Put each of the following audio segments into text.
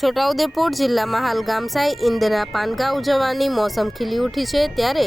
છોટાઉદેપુર જિલ્લામાં હાલ ગામસાઈ ઈંદના પાનગા ઉજવવાની મોસમ ખીલી ઉઠી છે ત્યારે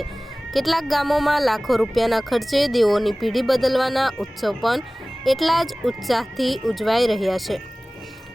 કેટલાક ગામોમાં લાખો રૂપિયાના ખર્ચે દેવોની પીઢી બદલવાના ઉત્સવ પણ એટલા જ ઉત્સાહથી ઉજવાઈ રહ્યા છે.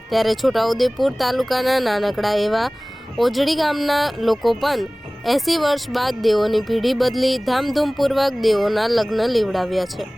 ત્યારે છોટાઉદેપુર તાલુકાના નાનકડા એવા ઓજડી ગામના લોકો પણ એંસી વર્ષ બાદ દેવોની પીઢી બદલી ધામધૂમપૂર્વક દેવોના લગ્ન લીવડાવ્યા છે.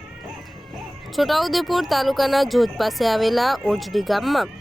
છોટાઉદેપુર તાલુકાના જોજ પાસે આવેલા ઓજડી ગામમાં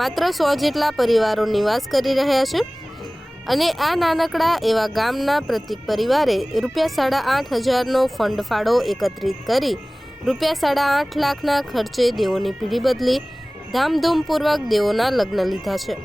માત્ર સો જેટલા પરિવારો નિવાસ કરી રહ્યા છે અને આ નાનકડા એવા ગામના પ્રત્યેક પરિવારે રૂપિયા સાડા આઠ હજારનો ફંડ ફાળો એકત્રિત કરી રૂપિયા સાડા આઠ લાખના ખર્ચે દેવોની પીઢી બદલી ધામધૂમપૂર્વક દેવોના લગ્ન લીધા છે.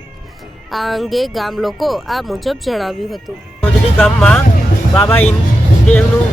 આ અંગે ગામ લોકો આ મુજબ જણાવ્યું હતું. ઓજડી ગામમાં બાબા દેવનું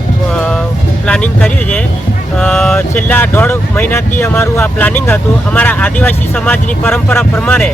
પ્લાનિંગ કર્યું છે. છેલ્લા દોઢ મહિનાથી અમારું આ પ્લાનિંગ હતું. અમારા આદિવાસી સમાજની પરંપરા પ્રમાણે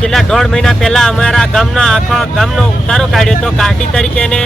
છેલ્લા દોઢ મહિના પહેલાં અમારા ગામના આખા ગામનો ઉતારો કાઢ્યો હતો. કાઢી તરીકે એને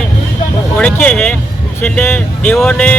ઓળખીએ છીએ છેલ્લે દેવોને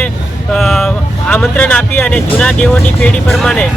આમંત્રણ આપી અને જૂના દેવોની પેઢી પ્રમાણે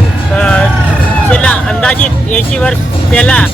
છેલ્લા અંદાજિત એંસી વર્ષ પહેલાં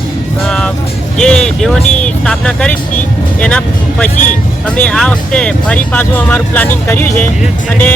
જે દેવોની સ્થાપના કરી હતી, એના પછી અમે આ વખતે ફરી પાછું અમારું પ્લાનિંગ કર્યું છે. અને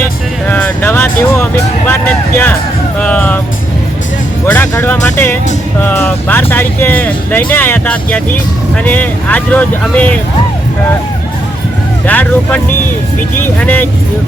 નવા દેવો અમે કુમારને ત્યાં ઘોડા ઘડવા માટે બાર તારીખે લઈને આવ્યા હતા ત્યાંથી. અને આજ રોજ અમે ઝાડ રોપણની વિધિ અને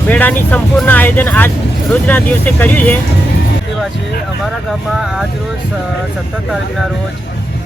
મેળાની સંપૂર્ણ આયોજન આજ રોજના દિવસે કર્યું છે. અમારા ગામમાં આજ રોજ સત્તર તારીખના રોજ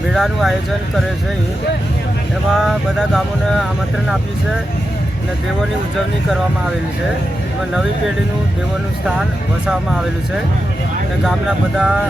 મેળાનું આયોજન કરે છે એમાં બધા ગામોને આમંત્રણ આપ્યું છે અને દેવોની ઉજવણી કરવામાં આવેલી છે. એમાં નવી પેઢીનું દેવોનું સ્થાન વસાવવામાં આવેલું છે. અને ગામના બધા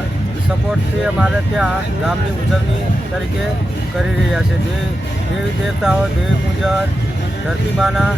સપોર્ટથી અમારે ત્યાં ગામની ઉજવણી તરીકે કરી રહ્યા છે. દેવ દેવી દેવતાઓ, દેવી પૂજન ધરતીમાના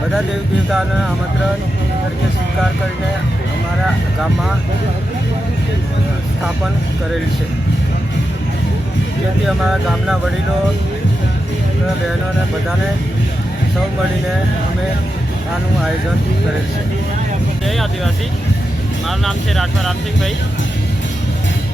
બધા દેવી દેવતાઓને આમંત્રણ તરીકે સ્વીકાર કરીને અમારા ગામમાં સ્થાપન કરેલ છે. જેથી અમારા ગામના વડીલો બહેનોને બધાને સૌ મળીને અમે આનું આયોજન કરેલ છે. જય આદિવાસી. મારું નામ છે રાઠવા રામસિંહભાઈ.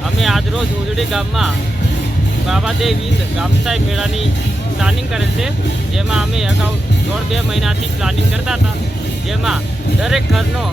અમે આજરોજ ઉજડી ગામમાં બાબાદેવ ઈદ ગામસાઈ મેળાની પ્લાનિંગ કરેલ છે. જેમાં અમે અગાઉ દોઢ બે મહિનાથી પ્લાનિંગ કરતા હતા. જેમાં દરેક ઘરનો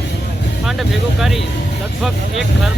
ફંડ ભેગું કરી લગભગ એક ઘર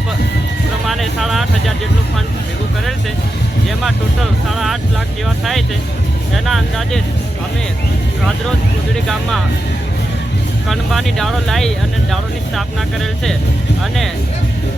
પ્રમાણે સાડા આઠ હજાર જેટલું ફંડ ભેગું કરેલ છે. જેમાં ટોટલ સાડા આઠ લાખ જેવા થાય છે. એના અંદાજે અમે રાજરોજ કુદડી ગામમાં કણબાની ડાળો લાવી અને ડાળોની સ્થાપના કરેલ છે. અને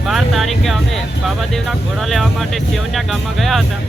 બાર તારીખે અમે બાબાદેવના ઘોડા લેવા માટે સેવન્યા ગામમાં ગયા હતા.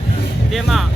તેમાં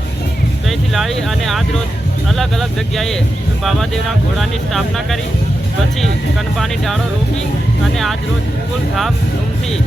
ત્યાંથી લાવી અને આજ રોજ અલગ અલગ જગ્યાએ બાબાદેવના ઘોડાની સ્થાપના કરી. પછી કણબાની ડાળો રોપી અને આજ રોજ ફૂલ ધામધૂમથી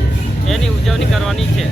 એની ઉજવણી કરવાની છે.